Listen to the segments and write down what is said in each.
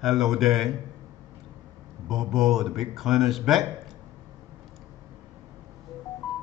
Hello there. Bobo, the Bitcoiner is back.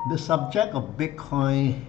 The subject of Bitcoin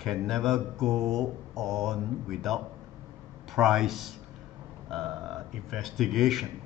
can never go on without price uh, investigation.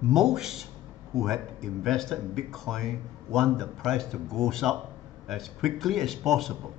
Most who had invested in Bitcoin want the price to go up as quickly as possible.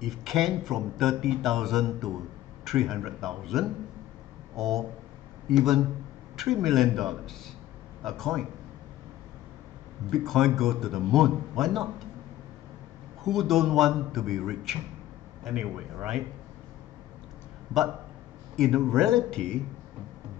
If can from 30,000 to 300,000 or even $3 million a coin. Bitcoin go to the moon. Why not? Who don't want to be rich anyway, right? But in reality,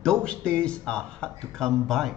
those days are hard to come by.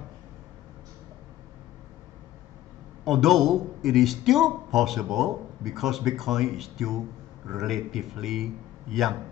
Although it is still possible because Bitcoin is still relatively young.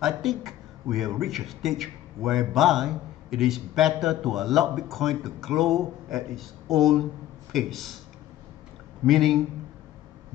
I think we have reached a stage whereby it is better to allow Bitcoin to grow at its own pace. Meaning,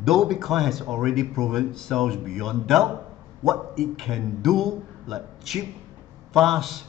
though Bitcoin has already proven itself beyond doubt, what it can do, like cheap, fast,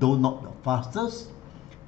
though not the fastest,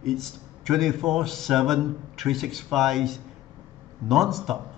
it's 24 7, 365 non-stop.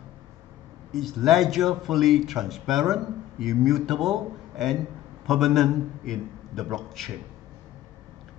Its ledger fully transparent, immutable, and permanent in the blockchain.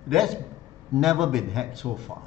That's never been hacked so far.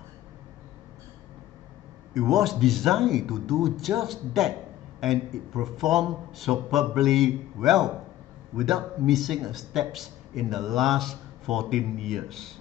It was designed to do just that and it performed superbly well without missing a steps in the last 14 years.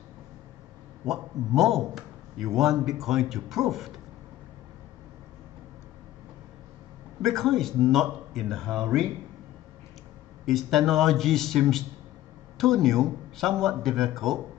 What more you want Bitcoin to prove? Bitcoin is not in a hurry. Its technology seems too new, somewhat difficult.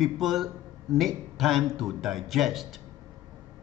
People need time to digest.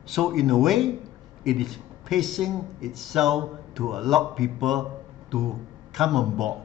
So in a way, it is pacing itself to allow people to come on board,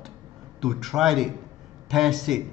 to try it, test it,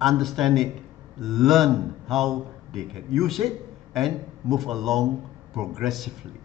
understand it, learn how they can use it, and move along progressively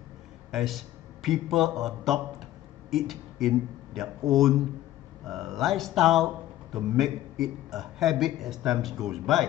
as people adopt it in their own uh, lifestyle to make it a habit as time goes by.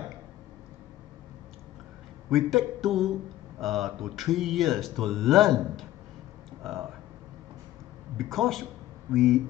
We take two uh, to three years to learn uh, because we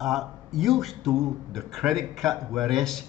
are used to the credit card whereas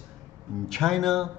in China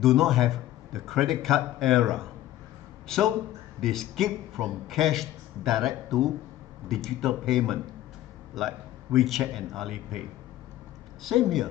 do not have the credit card era. So they skip from cash direct to digital payment like WeChat and Alipay. Same here.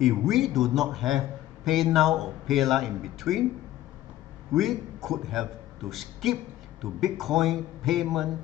If we do not have PayNow or PayLah in between, we could have to skip to Bitcoin payment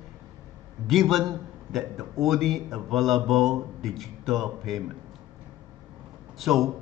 given that the only available digital payment. So,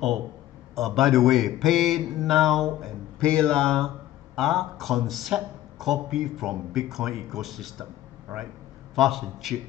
oh, uh, by the way, PayNow and PayLah are concept copy from Bitcoin ecosystem, right? Fast and cheap.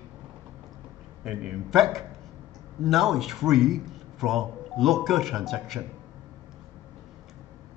And in fact, now it's free from local transaction.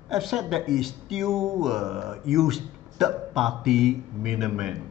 Except that it still uh, use third-party middleman.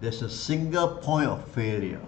There's a single point of failure.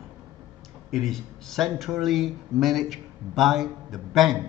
It is centrally managed by the bank,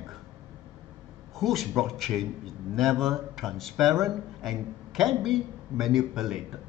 whose blockchain is never transparent and can be manipulated.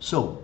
So,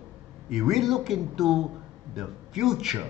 if we look into the future,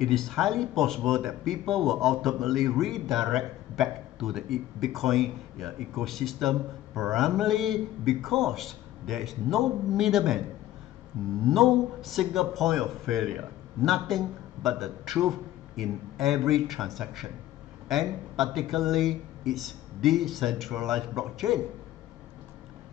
it is highly possible that people will ultimately redirect back to the Bitcoin uh, ecosystem primarily because there is no middleman, no single point of failure, nothing but the truth in every transaction, and particularly its decentralized blockchain.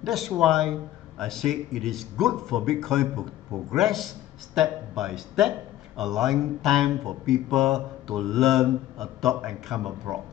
That's why I say it is good for Bitcoin to progress step by step allowing time for people to learn, adopt, and come abroad.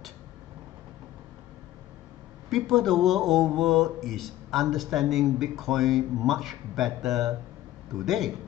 People the world over is understanding Bitcoin much better today.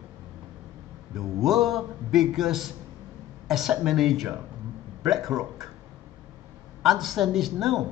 The world's biggest asset manager, BlackRock, understand this now.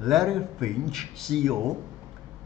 Larry Fink, CEO,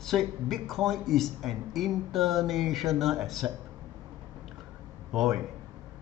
said Bitcoin is an international asset. Boy,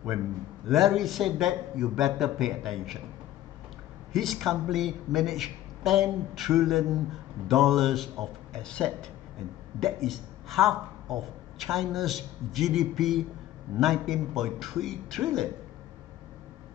When Larry said that, you better pay attention. His company managed 10 trillion dollars of asset and that is half of China's GDP 19.3 trillion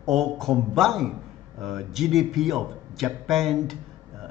or combined uh, GDP of Japan, uh,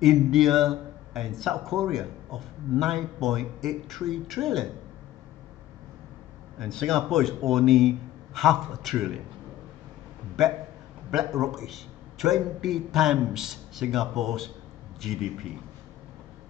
India and South Korea of 9.83 trillion. And Singapore is only half a trillion. Black, BlackRock is 20 times Singapore's GDP.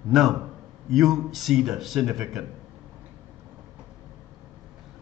Now, you see the significance.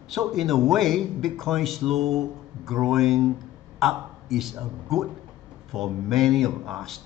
So in a way, Bitcoin slow growing up is a good for many of us.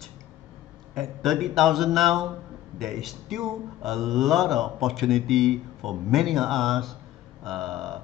At 30,000 now, there is still a lot of opportunity for many of us uh,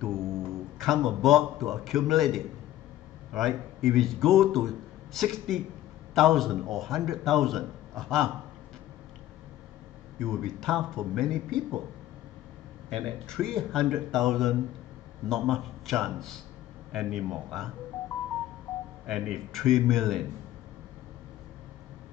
to come aboard to accumulate it. Right? If it go to 60,000 or 100,000, aha, it will be tough for many people. And at 300,000, not much chance anymore. Huh? And if 3 million,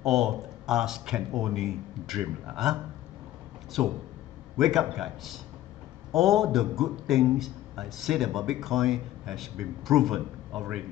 all us can only dream. Huh? So, wake up guys. All the good things I said about Bitcoin has been proven already.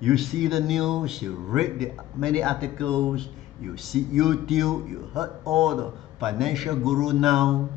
You see the news, you read the many articles, you see YouTube, you heard all the financial guru now.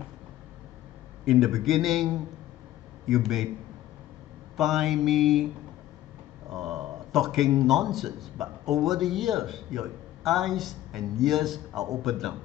In the beginning, you may find me uh, talking nonsense, but over the years, your eyes and ears are opened now.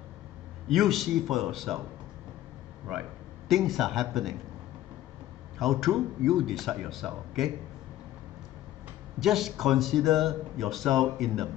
You see for yourself, right? Things are happening. How true? You decide yourself, okay? Just consider yourself in them.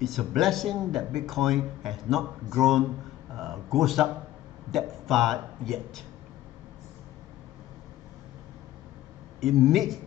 It's a blessing that Bitcoin has not grown, uh, goes up that far yet. It needs,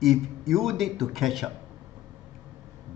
if you need to catch up,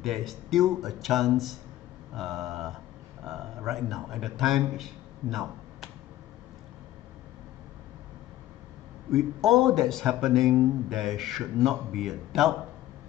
there is still a chance uh, uh, right now, and the time is now. With all that's happening, there should not be a doubt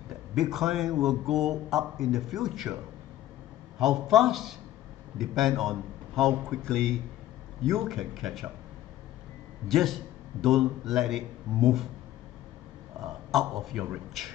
that Bitcoin will go up in the future. How fast depends on how quickly you can catch up. Just don't let it move uh, out of your reach.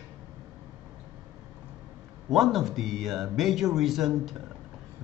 One of the uh, major reasons uh,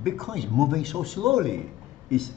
Bitcoin is moving so slowly is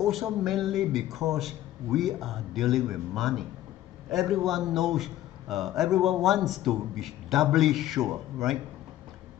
also mainly because we are dealing with money. Everyone knows, uh, everyone wants to be doubly sure, right?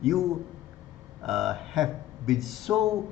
You uh, have been so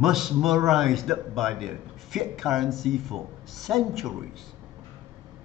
mesmerized by the fiat currency for centuries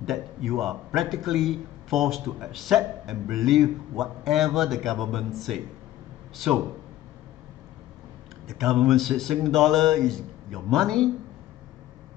that you are practically forced to accept and believe whatever the government say. So, the government says Sing dollar is your money,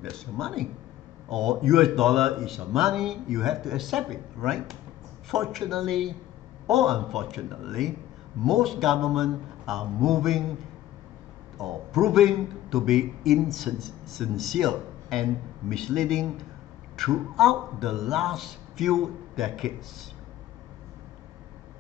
that's your money. Or US dollar is your money, you have to accept it, right? Fortunately or unfortunately, most governments are moving or proving to be insincere and misleading throughout the last few decades.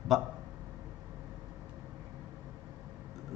But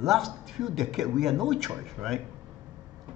last few decades, we had no choice, right?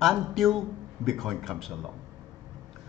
Until Bitcoin comes along.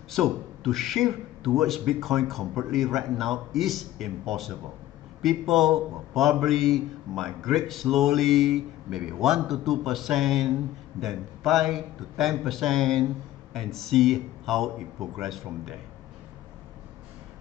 So to shift towards Bitcoin completely right now is impossible. People will probably migrate slowly, maybe 1 to 2%, then 5 to 10%, and see how it progresses from there.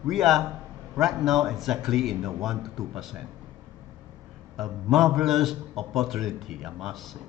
We are right now exactly in the 1 to 2%. A marvelous opportunity, I must say.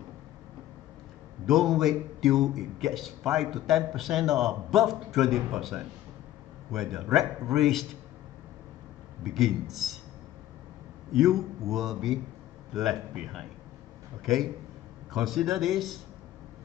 Don't wait till it gets 5 to 10% or above 20% where the rat race begins. You will be left behind. Okay? Consider this.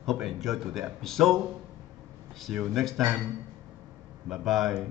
Hope you enjoyed today's episode. See you next time. Bye bye.